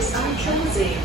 closing.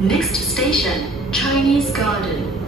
Next station, Chinese Garden.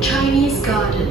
Chinese Garden.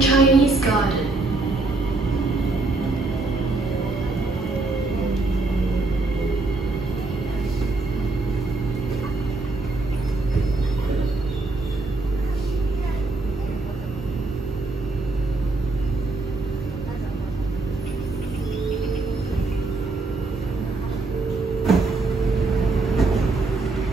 Chinese Garden.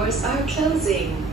Doors are closing.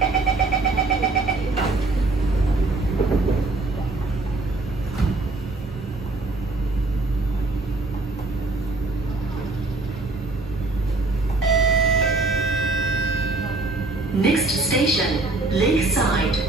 Next station, Lakeside.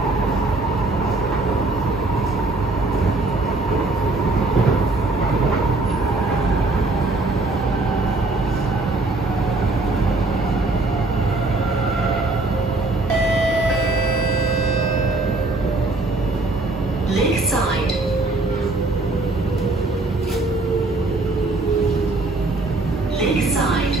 Lakeside.